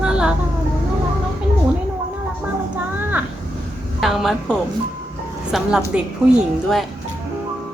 น่ารักอะน่ารักน้องเป็นหมูน้อยๆน่ารักมากเลยจ้ายางมัดผมสำหรับเด็กผู้หญิงด้วย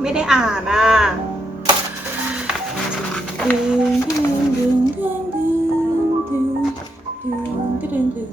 ไม่ได้อ่านอะดึงดึงดึงดึงดึงดึงดึงดึงดึง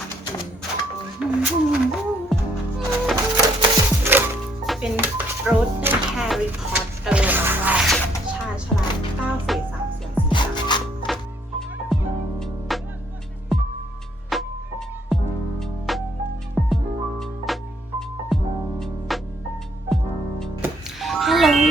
เป็นรถได้แฮร์รี่พอตเตอร์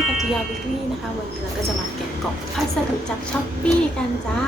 ปัจจยาบิกลี่นะคะ วันนี้เราก็จะมาแกะกล่องพัสดุจากช้อปปี้กันจ้า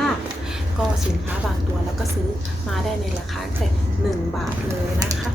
ก็สินค้าบางตัวแล้วก็ซื้อมาได้ในราคาแค่หนึ่งบาทเลยนะคะ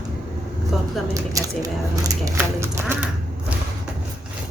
ก็เพื่อไม่เป็นการเสียเวลาเรามาแกะกันเลยจ้า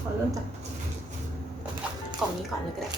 ขอเริ่มจากกล่องนี้ก่อนเลยก็ได้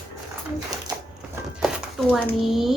ตัวนี้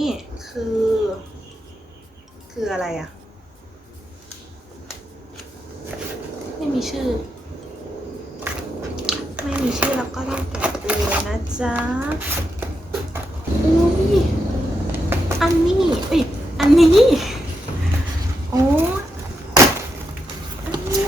คือ คืออะไรอะไม่มีชื่อ มีชื่อแล้วก็ต้องแกะเลยนะจ๊ะ อุ้ย อันนี้เอ้ยอันนี้ โอ้อันนี้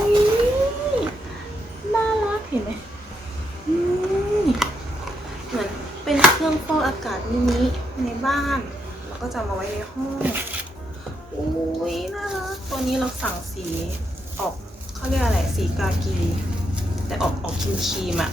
น่ารักเห็นไหมเหมือนเป็นเครื่องฟอกอากาศมินิในบ้าน แล้วก็จะมาไว้ในห้องอุ้ยน่ารักตัวนี้เราสั่งสีออกเขาเรียกอะไรสีกากี แต่ออกออกครีมครีมอะ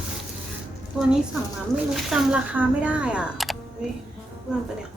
ตัวนี้สั่งมาไม่รู้จำราคาไม่ได้อะเฮ้ยเพื่อนปะเนี่ย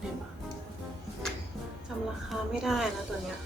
เห็นปะจำราคาไม่ได้นะตัวเนี้ย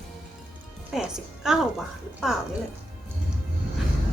แปดสิบเก้าบาทหรือเปล่านี่แหละ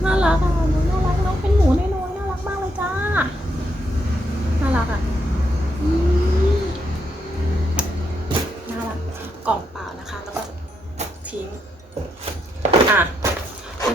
น่ารักอะน้องน่ารักน้องเป็นหมูน้อยๆน่ารักมากเลยจ้าน่ารักอะน่ารักกล่องเปล่านะคะ แล้วก็ทิ้ง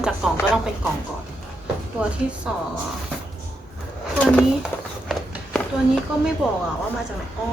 จากกล่องก็ต้องเป็นกล่องก่อน ตัวที่สองตัวนี้ ตัวนี้ก็ไม่บอกอะว่ามาจากไหนอ๋อ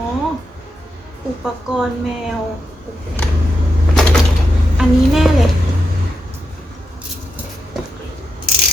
อุปกรณ์แมว อันนี้แน่เลย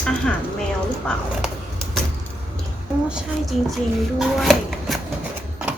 อาหารแมวหรือเปล่าโอ้ใช่จริงๆด้วย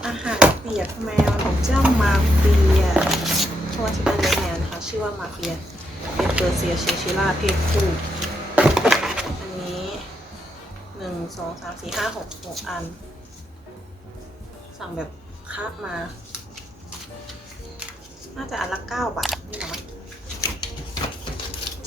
อาหารเปียกแมวของเจ้ามาเฟียเพราะว่าที่บ้านแมวนะคะ ชื่อว่ามาเฟีย เป็นเปอร์เซียชิชิล่าเพศผู้ อันนี้หนึ่งสองสามสี่ห้าหกหกอัน สั่งแบบคับมา น่าจะอันละเก้าบาทนี่หรอมั้ง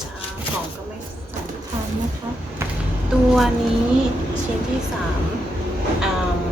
ชากล่องก็ไม่สำคัญนะคะ ตัวนี้ชิ้นที่สามอ่า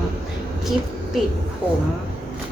กิฟปิดผม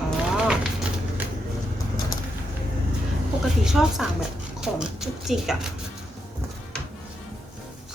อ๋อ ปกติชอบสั่งแบบ ของจุกจิกอะ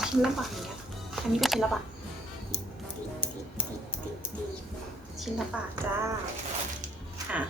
ชิ้นละบาทอย่างเงี้ยอันนี้ก็ชิ้นละบาทชิ้นละบาทจ้าอะ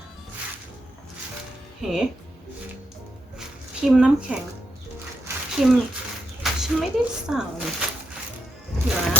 เฮ้พิมพ์น้ำแข็ง พิมพ์ฉันไม่ได้สั่งเดี๋ยวนะ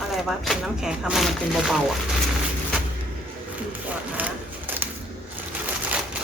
อะไรวะพิมพ์น้ำแข็งทำไมมันเป็นเบาๆอะดูก่อนนะ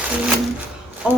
พิมพ์โอ้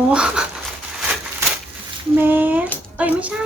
เมสเอ้ย ไม่ใช่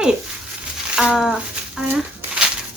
เอ่อ อะไรนะ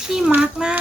ที่มาร์กหน้า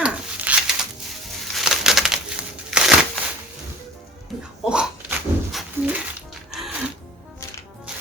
โอ้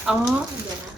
อ๋อเดี๋ยวนะ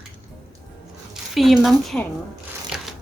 ฟิล์มน้ำแข็ง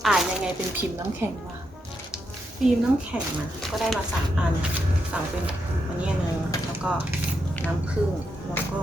อ่านยังไงเป็นพิมพ์น้ำแข็งวะฟิล์มน้ำแข็งนะก็ได้มาสามอันสั่งเป็นอันนี้อันหนึงแล้วก็น้ำผึ้งแล้วก็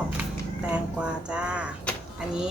แตงกวาจ้า อันนี้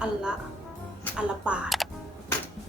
อันละอันละบาท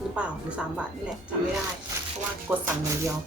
หรือเปล่าหรือสามบาทนี่แหละจำไม่ได้ เพราะว่ากดสั่งอย่างเดียว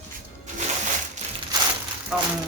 อืม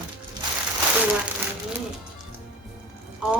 ตัวนี้อ๋อ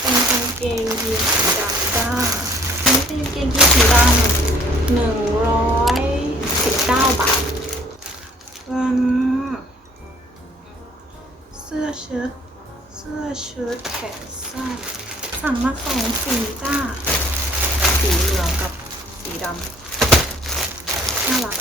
เป็นกางเกงยีนสีดำจ้าอันนี้เป็นกางเกงยีนสีดำหนึ่งร้อยสิบเก้าบาทวันเสื้อเชิ้ตเสื้อเชิ้ตแขนสั้นสั่งมาสองสีจ้า สีเหลืองกับสีดำน่ารัก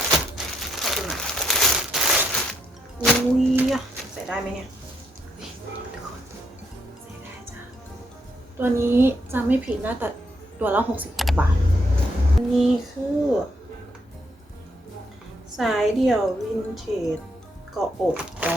ขอบคุณนะอุ้ย ส่ได้ไหมเนี่ยทุกคนใส่ได้จ้าตัวนี้จะไม่ผิดน่าจะตัวละ66 บาท อันนี้คือ สายเดี่ยววินเทจเกาะอกอ๋อ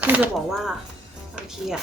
คือจะบอกว่าบางทีอะ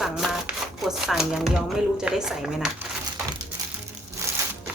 สั่งมากดสั่งอย่างเดียวไม่รู้จะได้ใส่ไหมนะ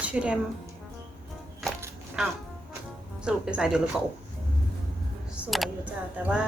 ชื่อเดมอ้าวสรุปเป็นสายเดี่ยวหรือเปล่าส วยอยู่จ้าแต่ว่า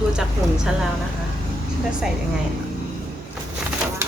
ดูจากหุ่นฉันแล้วนะคะจะใส่ยังไงแต่ว่า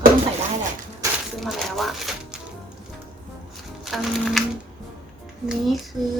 ก็ต้องใส่ได้แหละ ซื้อมาแล้วอะอันนี้คือ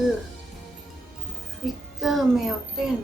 ฟิกเกอร์แมวเต้น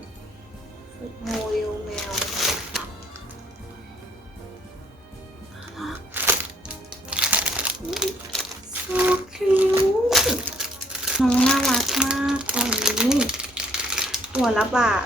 ฟิกโมเดลแมว ตัวละบาท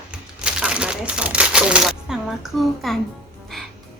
สั่งมาได้สองตัว สั่งมาคู่กัน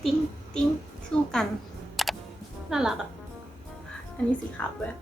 ติ้งติ้งคู่กัน น่ารักอะ อันนี้สีขาวด้วย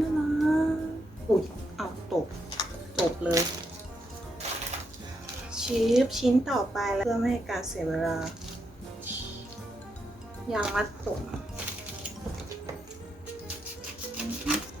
น่ารักอุ้ยเอาตกตกเลย ชิปชิ้นต่อไปแล้วเพื่อไม่ให้การเสียเวลายางมัดผม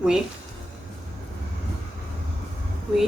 วิวิ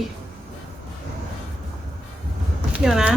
เดี๋ยวนะ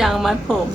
ยางมัดผม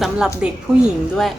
สำหรับเด็กผู้หญิงด้วย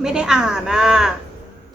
ไม่ได้อ่านอะ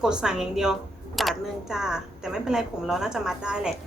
กดสั่งอย่างเดียว บาทหนึ่งจ้า แต่ไม่เป็นไรผมเราน่าจะมัดได้แหละ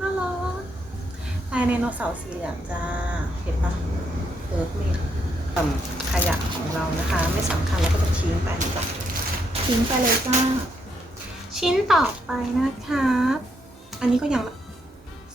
น่ารักลายไดโนเสาร์สีเหลืองจ้า เห็นปะเออมีต่ำขยะของเรานะคะ ไม่สำคัญเราก็จะทิ้งไปนะจ๊ะทิ้งไปเลยจ้า ชิ้นต่อไปนะครับ อันนี้ก็ยัง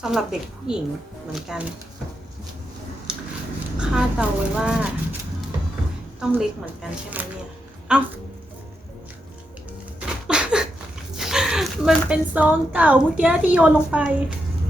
สำหรับเด็กผู้หญิงเหมือนกัน คาดเดาไว้ว่า ต้องเล็กเหมือนกันใช่ไหมเนี่ย เอ้า มันเป็นซองเก่าเมื่อกี้ที่โยนลงไป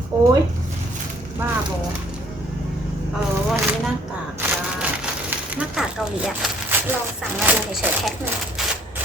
โอ้ยบ้าบอเออวันนี้หน้ากากจ้าหน้ากากเกาหลีอะลองสั่งมาเลยเฉยๆแพ็คหนึง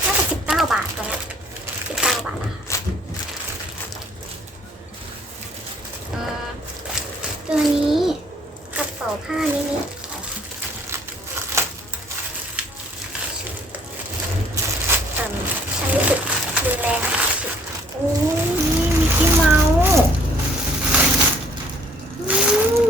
น่าจะสิบเก้าบาทตัวเนี้ยสิบเก้าบาทนะคะตัวนี้กระเป๋าผ้ามินิเอ่มฉันรู้สึกรุนแรงโอ้ยมิกกี้เมาส์ม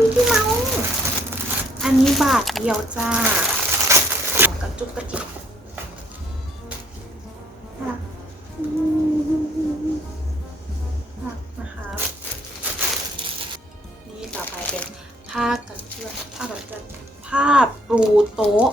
มิกกี้เมาส์อันนี้บาทเดียวจ้า ผ้าปูโต๊ะ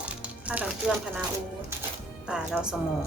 ผ้ากันเปื้อนพนาอูแต่เราสมอง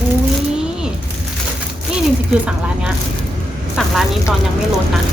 อุ้ยนี่จริงๆคือสั่งร้านเนี้ย สั่งร้านนี้ตอนยังไม่ลดนะ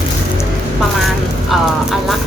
ประมาณเอ่ออันละ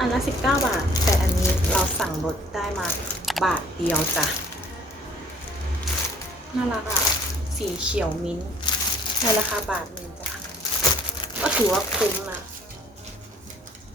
อันละสิบเก้าบาท แต่อันนี้เราสั่งลดได้มาบาทเดียวจ้ะ น่ารักอะ สีเขียวมิ้นท์ในราคาบาทหนึ่งจ้ะ ก็ถือว่าคุ้มนะ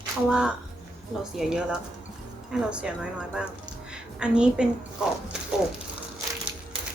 เพราะว่าเราเสียเยอะแล้ว ให้เราเสียน้อยๆบ้าง อันนี้เป็นเกาะอก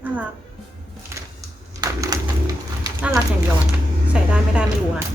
น่ารัก น่ารักอย่างเดียวอะใส่ได้ไม่ได้ไม่รู้นะ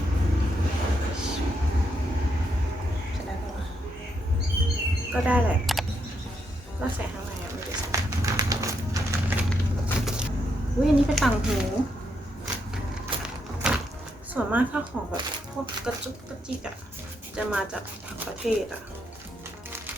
ใส่ได้ปะวะก็ได้แหละก็ใส่ข้างในอะไม่ได้ใส่อุ้ยอันนี้เป็นต่างหูส่วนมากถ้าของแบบพวกกระจุกกระจิกอะ จะมาจากต่างประเทศอะ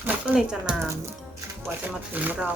มันก็เลยจะนานกว่าจะมาถึงเรา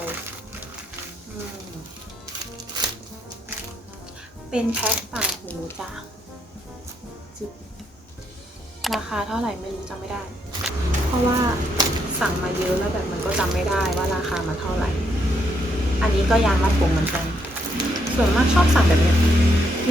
เป็นแพ็คต่างหูจ้าจิ๊บราคาเท่าไหร่ไม่รู้จำไม่ได้ เพราะว่าสั่งมาเยอะแล้วแบบมันก็จำไม่ได้ว่าราคามันเท่าไหร่ อันนี้ก็ยางมัดผมเหมือนกัน ส่วนมากชอบสั่งแบบเนี้ย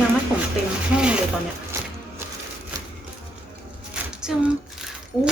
ยางมัดผมเต็มห้องเลยตอนเนี้ย อ้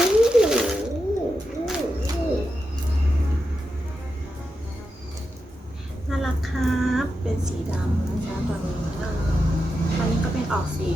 น่ารักครับ เป็นสีดำนะคะตอนนี้น่ารักตอนนี้ก็เป็นออกสี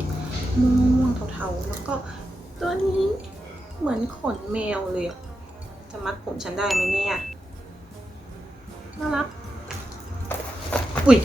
ม่วงเทาๆ แล้วก็ตัวนี้เหมือนขนแมวเลย จะมัดผมฉันได้ไหมเนี่ย น่ารัก อุ้ย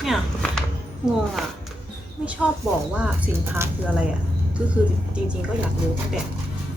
เนี่ย งงอะ ไม่ชอบบอกว่าสินค้าคืออะไรอะ ก็คือจริง ๆ ก็อยากรู้ตั้งแต่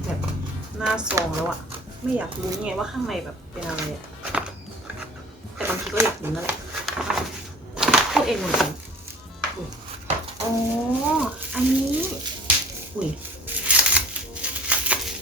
แบบหน้าซองแล้วอะไม่อยากรู้ไงว่าข้างในแบบเป็นอะไรอะแต่บางทีก็อยากรู้นั่นแหละพูดเองเหมือนกันอุ๊ยอ๋ออ๋อ อันนี้ อุ้ย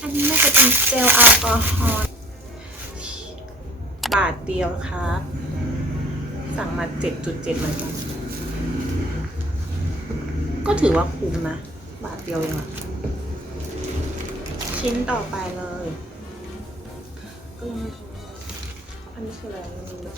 อันนี้น่าจะเป็นเจลแอลกอฮอล์บาทเดียวครับ สั่งมา 7.7เหมือนกัน ก็ถือว่าคุ้มนะ บาทเดียวเองอะชิ้นต่อไปเลยอืมอันนี้คืออะไรไม่รู้เลย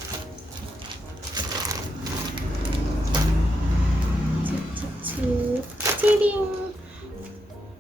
ชิบชิบชิบที่ดิง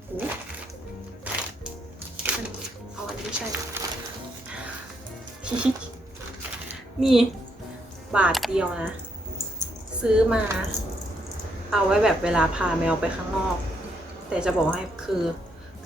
โอ้เอาอันนี้ไม่ใช่นี่ บาทเดียวนะ ซื้อมา เอาไว้แบบเวลาพาแมวไปข้างนอก แต่จะบอกให้คือ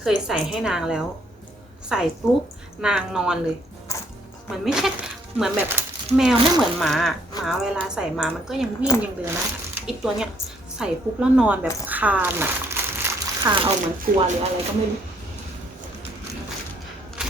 เคยใส่ให้นางแล้ว ใส่ปุ๊บนางนอนเลยเหมือนไม่ใช่เหมือนแบบแมวไม่เหมือนหมาหมาเวลาใส่มามันก็ยังวิ่งยังเดินนะอีกตัวเนี้ยใส่ปุ๊บแล้วนอนแบบคานอะคานเอาเหมือนกลัวหรืออะไรก็ไม่รู้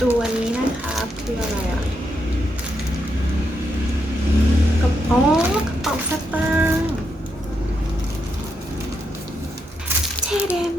ดูอันนี้นะคะคืออะไรอะกระเป๋ากระเป๋าสตางค์เทเดม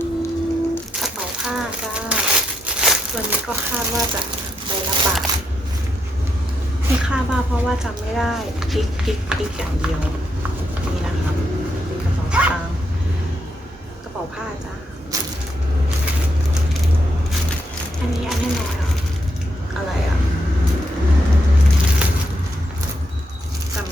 กระเป๋าผ้าจ้าตั วันนี้ก็คาดว่าจะไปละบาทที่คาดว่าเพราะว่าจำไม่ได้คลิกคลิกคลิกอย่างเดียว นี่นะคะเป็นกระเป๋าตังกระเป๋าผ้าจ้ะ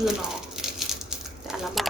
คืนเหรอแต่อัละบาท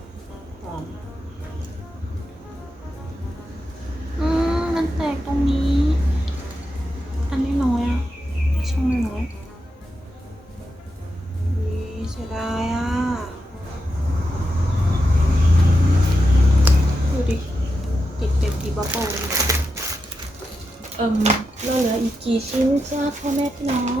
กกี่ชิ้นจ้าพ่อแม่พี่น้อง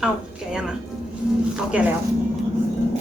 เอาแกะยังอะเอาแกะแล้ว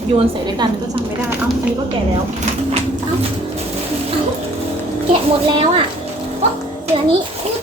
โยนใส่ด้วยกันก็จำไม่ได้ เอ้าอันนี้ก็แกะแล้วเอ้าเอ้าแกะหมดแล้วอะโอ๊ะเหลือนี้อุ๊ย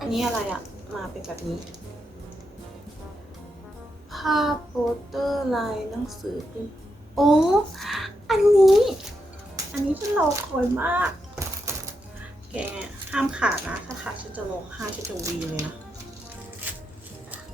อันนี้อะไรอะมาเป็นแบบนี้ ภาพโปสเตอร์ลายหนังสือพิมพ์โอ้ อันนี้ อันนี้ฉันรอคอยมาก แกห้ามขาดนะ ถ้าขาดฉันจะร้องไห้ฉันจะวีนเลยนะ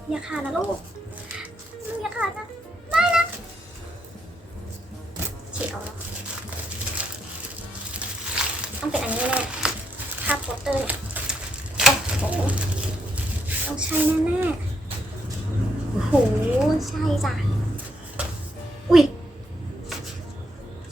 อย่าขาดนะลูกลูกอย่าขาดนะ ไม่นะฉีดเอาแล้วต้องเป็นอันนี้แน่ภาพโปสเตอร์เนี่ยโอ้โหต้องใช่แน่ๆโอ้โห ใช่จ้ะ อุ๊ย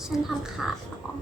ฉันทำขาดเหรอ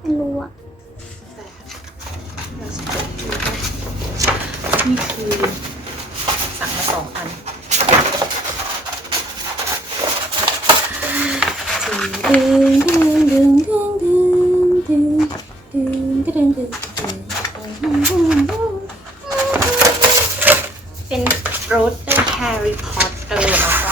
ไม่รู้อะ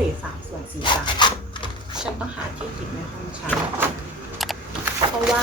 ศษสามส่วนสี่จ้ะฉันต้องหาที่ติดในห้องฉัน เพราะว่า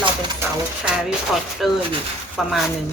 เราเป็นเสาแฮร์รี่พอตเตอร์อยู่ประมาณหนึ่ง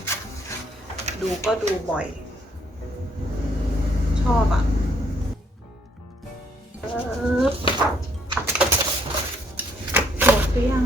ดูก็ดูบ่อย ชอบอะเออหมดหรือยัง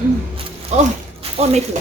อืมโอ้โอ้ไม่ถึง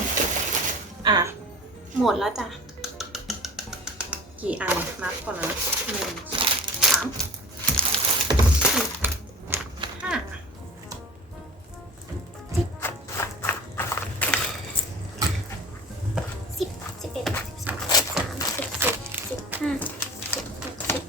อะ หมดแล้วจ้ะ กี่อันนับก่อนนะหนึ่งสองสามสี่ห้าสิบสิบเอ็ดสิบสองสิบสามสิบสี่สิบห้าสิบหกสิบ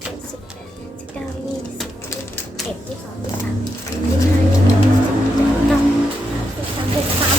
เจ็ดสิบแปดสิบเก้ายี่สิบยี่งที่สองยี่สิบสามยี่สิบห้ายี่หกยี่เจ็ด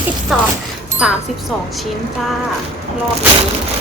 ยี่แปดสามสิบสองชิ้นจ้ารอบนี้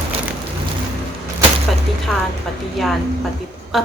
านปฏิญาณปฏิเออ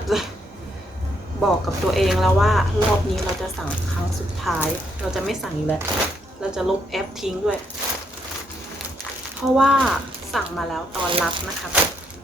บอกกับตัวเองแล้วว่ารอบนี้เราจะสั่งครั้งสุดท้าย เราจะไม่สั่งอีกแล้ว เราจะลบแอปทิ้งด้วย เพราะว่าสั่งมาแล้วตอนรับนะคะ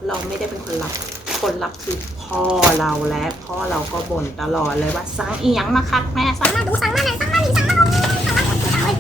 เราไม่ได้เป็นคนรับ คนรับคือพ่อเราและพ่อเราก็บ่นตลอดเลยว่าสั่งอีหยังมาคักแม่สั่งมาดูสั่งมาไหนสั่งมาหนีสั่งมาลงสั่งมาหมดเลย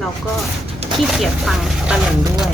เราก็ขี้เกียจฟังตะหนึ่งด้วย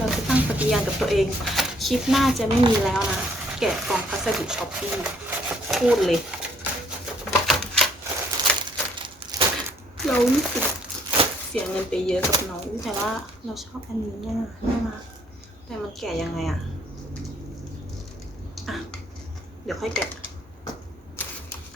เราจะตั้งปฏิญาณกับตัวเอง คลิปหน้าจะไม่มีแล้วนะ แกะกล่องพัสดุช้อปปี้พูดเลย เรารู้สึกเสียเงินไปเยอะกับน้องแต่ว่าเราชอบอันนี้น่าน่ารักแต่มันแกะยังไงอะอะ เดี๋ยวค่อยแกะ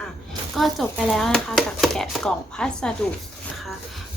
อะ ก็จบไปแล้วนะคะ กับแกะกล่องพัสดุนะคะ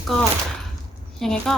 ก็ยังไงก็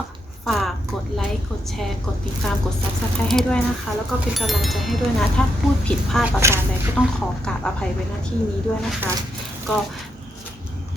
ฝากกดไลค์กดแชร์ กดติดตามกด subscribe ให้ด้วยนะคะ แล้วก็เป็นกำลังใจให้ด้วยนะ ถ้าพูดผิดพลาดประการใดก็ต้องขอกราบอภัยไว้หน้าที่นี้ด้วยนะคะ ก็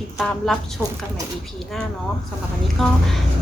ติดตามรับชมกันใหม่ EP หน้าเนาะสำหรับวันนี้ก็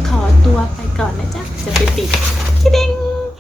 ขอตัวไปก่อนนะจ๊ะ จะไปติดคิดเด้ง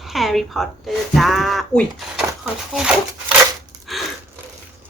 แฮร์รี่พอตเตอร์จ้า อุ้ย ขอโทษ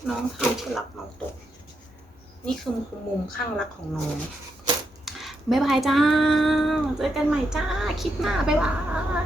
น้องทำสลับน้องตก นี่คือมุมข้างรักของน้อง บ๊ายบายจ้า เจอกันใหม่จ้า คลิปหน้า บ๊ายบาย